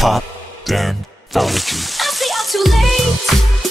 Pop Dan, follow. I see I'm too late.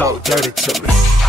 talk dirty to me.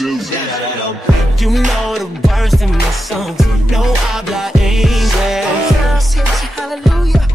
You know the words in my songs. No habla English. Girl said you hallelujah.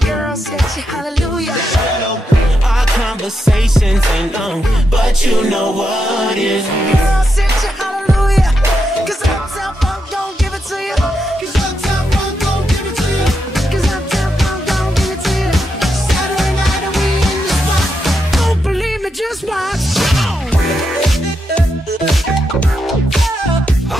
Girl said you hallelujah. Our conversations ain't long, but you know what is.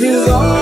feel all